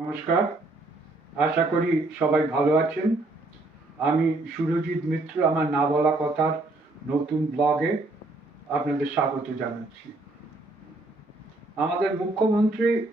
নমস্কার। আশা করি সবাই ভালো আছেন। আমি সুরজিৎ মিত্র, আমার না বলা কথার নতুন ব্লগে আপনাদের স্বাগত জানাচ্ছি। আমাদের মুখ্যমন্ত্রী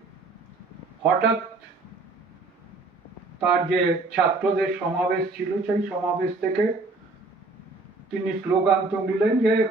হঠাৎ তার যে ছাত্রদের সমাবেশ ছিল, সেই সমাবেশ থেকে তিনি স্লোগান তুললেন যে,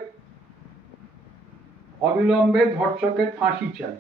অবিলম্বে ধর্ষকের ফাঁসি চাই।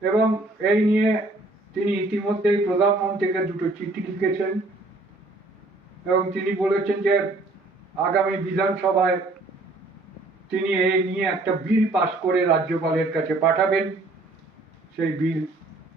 এবং এই নিয়ে তিনি ইতিমধ্যেই প্রধানমন্ত্রীকে দুটো চিঠি লিখেছেন এবং তিনি বলেছেন যে আগামী বিধানসভায় তিনি এই নিয়ে একটা বিল পাশ করে রাজ্যপালের কাছে পাঠাবেন। সেই বিল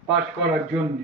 পাশ করার জন্য।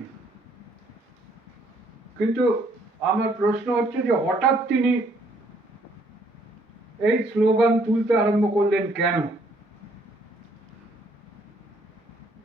কিন্তু আমার প্রশ্ন হচ্ছে যে হঠাৎ তিনি এই স্লোগান তুলতে আরম্ভ করলেন কেন?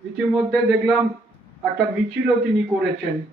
ইতিমধ্যে দেখলাম একটা মিছিলও তিনি করেছেন।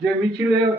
যে মিছিলে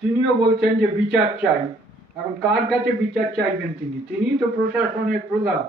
তিনিও বলছেন যে বিচার চাই। এখন কার কাছে বিচার চাইবেন তিনি? তিনিই তো প্রশাসনের প্রধান।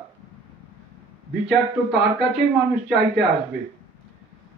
বিচার তো তার কাছেই মানুষ চাইতে আসবে।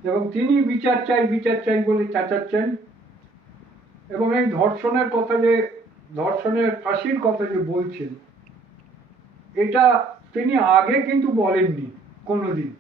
এবং তিনি বিচার চাই বিচার চাই বলে চাচাচ্ছেন। এবং এই ধর্ষণের কথা যে, ধর্ষণের ফাঁসির কথা যে বলছেন, এটা তিনি আগে কিন্তু বলেননি কোনোদিন।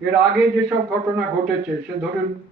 এর আগে যেসব ঘটনা ঘটেছে, সে ধরুন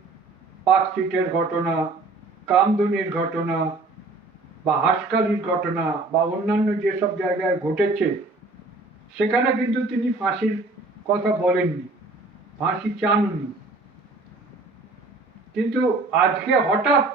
পার্কস্ট্রিটের ঘটনা, কামদুনির ঘটনা বা হাসকালির ঘটনা বা অন্যান্য যেসব জায়গায় ঘটেছে, সেখানে কিন্তু তিনি ফাঁসির কথা বলেননি, ফাঁসি চাননি। কিন্তু আজকে হঠাৎ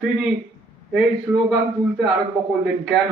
তিনি এই স্লোগান তুলতে আরম্ভ করলেন কেন?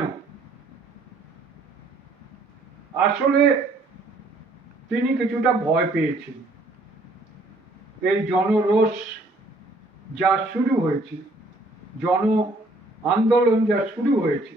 আসলে তিনি কিছুটা ভয় পেয়েছেন। এই জনরোষ যা শুরু হয়েছে, জন আন্দোলন যা শুরু হয়েছে,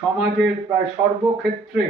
সমাজের প্রায় সর্বক্ষেত্রে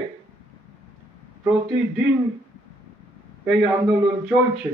প্রতিদিন এই আন্দোলন চলছে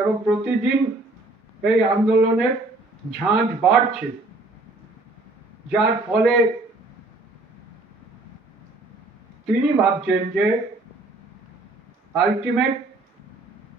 এবং প্রতিদিন এই আন্দোলনের ঝাঁঝ বাড়ছে, যার ফলে তিনি ভাবছেন যে আলটিমেট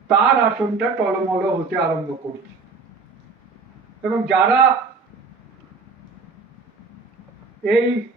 তার আসনটা টলমল হতে আরম্ভ করছে। এবং যারা এই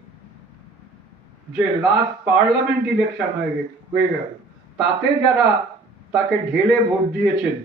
যে লাস্ট পার্লামেন্ট ইলেকশন হয়ে গে- হয়ে গেল, তাতে যারা তাকে ঢেলে ভোট দিয়েছেন,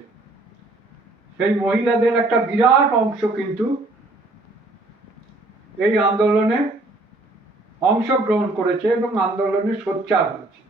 সেই মহিলাদের একটা বিরাট অংশ কিন্তু এই আন্দোলনে অংশগ্রহণ করেছে এবং আন্দোলনে সোচ্চার হয়েছে।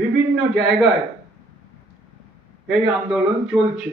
বিভিন্ন জায়গায় এই আন্দোলন চলছে।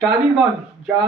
টালিগঞ্জ, যা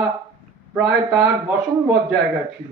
প্রায় তার বসংবদ জায়গা ছিল,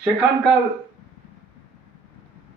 সেখানকার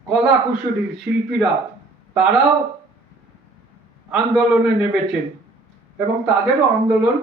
কলা কুশলী শিল্পীরা তারাও আন্দোলনে নেমেছেন এবং তাদেরও আন্দোলন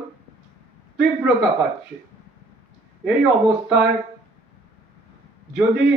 তীব্রতা পাচ্ছে। এই অবস্থায় যদি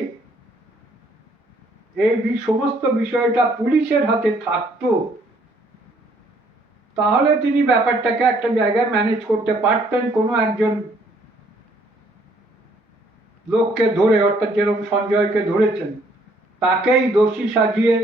এই সমস্ত বিষয়টা পুলিশের হাতে থাকতো, তাহলে তিনি ব্যাপারটাকে একটা জায়গায় ম্যানেজ করতে পারতেন কোনো একজন লোককে ধরে, অর্থাৎ যেরকম সঞ্জয়কে ধরেছেন, তাকেই দোষী সাজিয়ে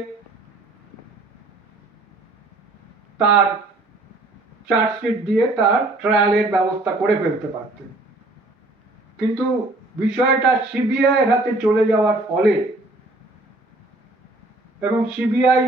তার চার্জশিট দিয়ে তার ট্রায়ালের ব্যবস্থা করে ফেলতে পারতেন। কিন্তু বিষয়টা সিবিআই এর হাতে চলে যাওয়ার ফলে এবং সিবিআই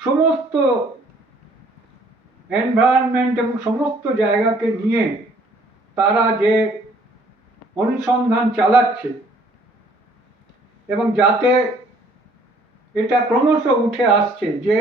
সমস্ত এনভায়রনমেন্ট এবং সমস্ত জায়গাকে নিয়ে তারা যে অনুসন্ধান চালাচ্ছে এবং যাতে এটা ক্রমশ উঠে আসছে যে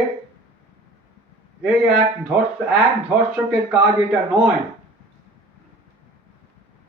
এই এক ধর্ষ, এক ধর্ষকের কাজ এটা নয়।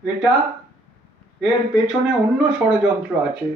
এটা এর পেছনে অন্য ষড়যন্ত্র আছে।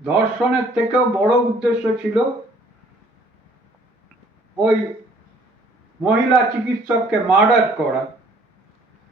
ধর্ষণের থেকেও বড় উদ্দেশ্য ছিল ওই মহিলা চিকিৎসককে মার্ডার করা,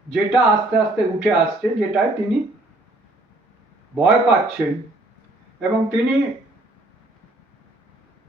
যেটা আস্তে আস্তে উঠে আসছে, যেটায় তিনি ভয় পাচ্ছেন। এবং তিনি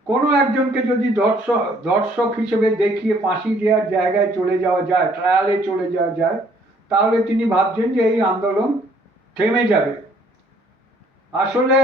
কোনো একজনকে যদি দর্শক দর্শক হিসেবে দেখিয়ে ফাঁসি দেওয়ার জায়গায় চলে যাওয়া যায় ট্রায়ালে চলে যাওয়া যায়, তাহলে তিনি ভাবছেন যে এই আন্দোলন থেমে যাবে। আসলে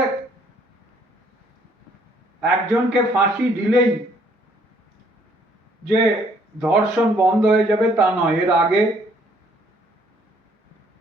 একজনকে ফাঁসি দিলেই যে ধর্ষণ বন্ধ হয়ে যাবে তা নয়, এর আগে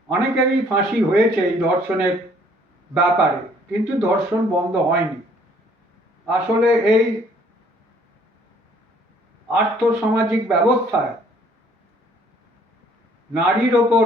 অনেকেরই ফাঁসি হয়েছে এই ধর্ষণের ব্যাপারে, কিন্তু ধর্ষণ বন্ধ হয়নি। আসলে এই আর্থসামাজিক ব্যবস্থায় নারীর ওপর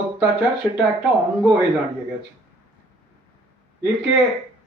অত্যাচার, সেটা একটা অঙ্গ হয়ে দাঁড়িয়ে গেছে। একে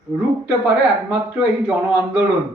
রুখতে পারে একমাত্র এই জন আন্দোলন।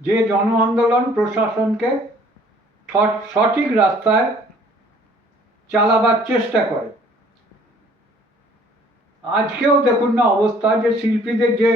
যে জন আন্দোলন প্রশাসনকে সঠিক রাস্তায় চালাবার চেষ্টা করে। আজকেও দেখুন না অবস্থা, যে শিল্পীদের যে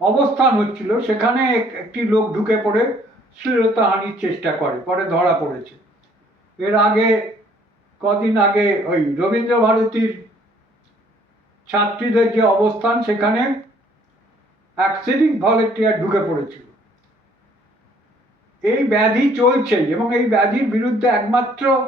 অবস্থান হচ্ছিল, সেখানে একটি লোক ঢুকে পড়ে শ্লীলতাহানির চেষ্টা করে, পরে ধরা পড়েছে। এর আগে, কদিন আগে ওই রবীন্দ্র ভারতীর ছাত্রীদের যে অবস্থান সেখানে এক সিভিক ভলেন্টিয়ার ঢুকে পড়েছিল। এই ব্যাধি চলছে এবং এই ব্যাধির বিরুদ্ধে একমাত্র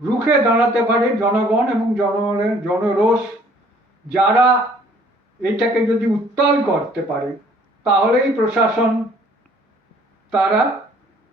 রুখে দাঁড়াতে পারে জনগণ এবং জনগণের জনরোষ। যারা এটাকে যদি উত্তাল করতে পারে, তাহলেই প্রশাসন তারা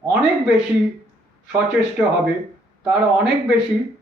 অনেক বেশি সচেষ্ট হবে, তারা অনেক বেশি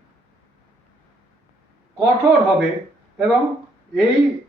কঠোর হবে। এবং এই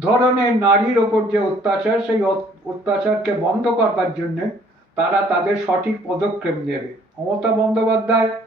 ধরনের নারীর ওপর যে অত্যাচার, সেই অত- অত্যাচারকে বন্ধ করবার জন্যে তারা তাদের সঠিক পদক্ষেপ নেবে। মমতা বন্দ্যোপাধ্যায়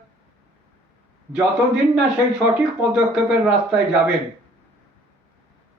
যতদিন না সেই সঠিক পদক্ষেপের রাস্তায় যাবেন,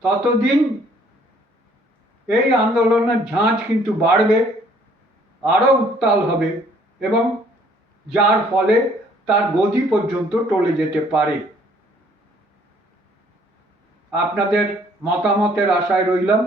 ততদিন এই আন্দোলনের ঝাঁজ কিন্তু বাড়বে, আরও উত্তাল হবে এবং যার ফলে তার গদি পর্যন্ত টলে যেতে পারে। আপনাদের মতামতের আশায় রইলাম।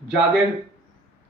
যাদের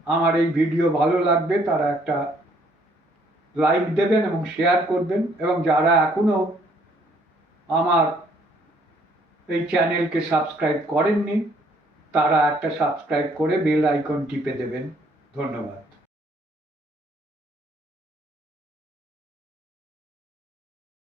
আমার এই ভিডিও ভালো লাগবে, তারা একটা লাইক দেবেন এবং শেয়ার করবেন। এবং যারা এখনও আমার এই চ্যানেলকে সাবস্ক্রাইব করেননি, তারা একটা সাবস্ক্রাইব করে বেল আইকন টিপে দেবেন। ধন্যবাদ।